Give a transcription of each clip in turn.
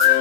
Herkese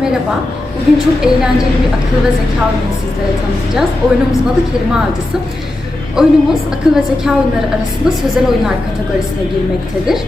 merhaba. Bugün çok eğlenceli bir akıl ve zeka oyunu sizlere tanıtacağız. Oyunumuzun adı Kelime Avcısı. Oyunumuz akıl ve zeka oyunları arasında sözel oyunlar kategorisine girmektedir.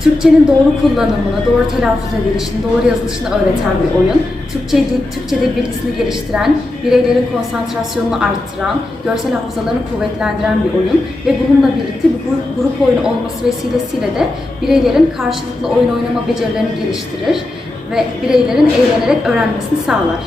Türkçenin doğru kullanımını, doğru telaffuz edilişini, doğru yazılışını öğreten bir oyun. Türkçe dil, Türkçe dil bilgisini geliştiren, bireylerin konsantrasyonunu arttıran, görsel hafızalarını kuvvetlendiren bir oyun. Ve bununla birlikte bir grup, grup oyunu olması vesilesiyle de bireylerin karşılıklı oyun oynama becerilerini geliştirir ve bireylerin eğlenerek öğrenmesini sağlar.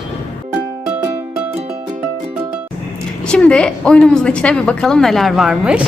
Şimdi oyunumuzun içine bir bakalım neler varmış.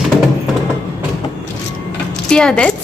Bir adet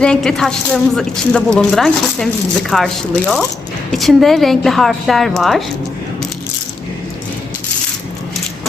renkli taşlarımızı içinde bulunduran kesemiz bizi karşılıyor. İçinde renkli harfler var.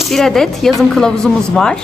Bir adet yazım kılavuzumuz var.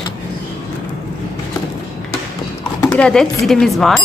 Bir adet zilimiz var.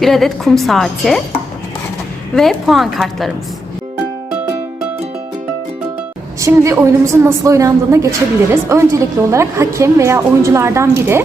Bir adet kum saati ve puan kartlarımız. Şimdi oyunumuzun nasıl oynandığına geçebiliriz. Öncelikli olarak hakem veya oyunculardan biri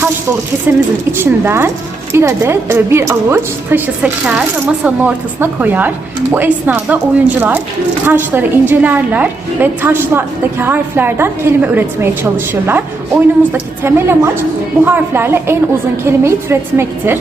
taş dolu kesemizin içinden bir adet e, bir avuç taşı seçer ve masanın ortasına koyar. Bu esnada oyuncular taşları incelerler ve taşlardaki harflerden kelime üretmeye çalışırlar. Oyunumuzdaki temel amaç bu harflerle en uzun kelimeyi türetmektir.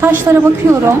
Taşlara bakıyorum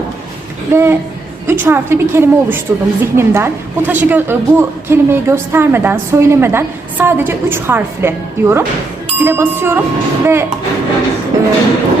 ve üç harfli bir kelime oluşturdum zihnimden. Bu taşı e, bu kelimeyi göstermeden, söylemeden sadece üç harfli diyorum. Zile basıyorum ve e,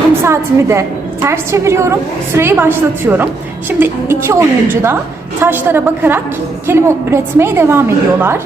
kum saatimi de ters çeviriyorum. Süreyi başlatıyorum. Şimdi iki oyuncu da taşlara bakarak kelime üretmeye devam ediyorlar.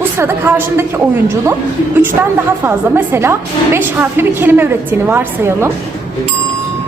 Bu sırada karşımdaki oyuncunun üçten daha fazla mesela beş harfli bir kelime ürettiğini varsayalım.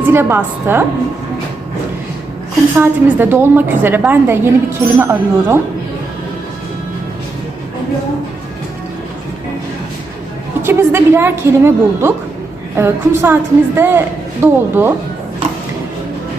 Zile bastı. Saatimiz de dolmak üzere. Ben de yeni bir kelime arıyorum. İkimiz de birer kelime bulduk. Ee, Kum saatimiz de doldu.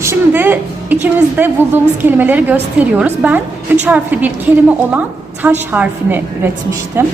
Şimdi ikimiz de bulduğumuz kelimeleri gösteriyoruz. Ben üç harfli bir kelime olan taş harfini üretmiştim.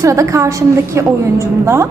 Sırada karşımdaki oyuncum da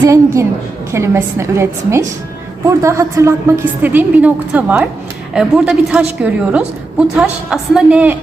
zengin kelimesini üretmiş. Burada hatırlatmak istediğim bir nokta var. Ee, Burada bir taş görüyoruz. Bu taş aslında ne e,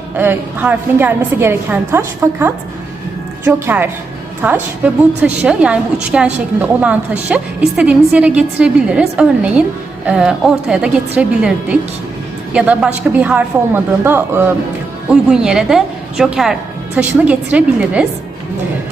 harfinin gelmesi gereken taş fakat joker taş ve bu taşı yani bu üçgen şeklinde olan taşı istediğimiz yere getirebiliriz. Örneğin e, ortaya da getirebilirdik. Ya da başka bir harf olmadığında e, uygun yere de joker taşını getirebiliriz.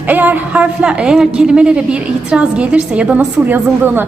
Eğer harfler, eğer kelimelere bir itiraz gelirse ya da nasıl yazıldığını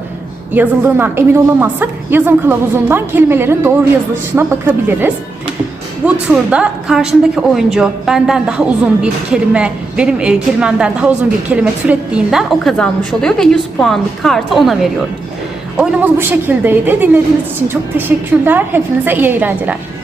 yazıldığından emin olamazsak yazım kılavuzundan kelimelerin doğru yazılışına bakabiliriz. Bu turda karşımdaki oyuncu benden daha uzun bir kelime, benim e, kelimemden daha uzun bir kelime türettiğinden o kazanmış oluyor ve 100 puanlık kartı ona veriyorum. Oyunumuz bu şekildeydi. Dinlediğiniz için çok teşekkürler. Hepinize iyi eğlenceler.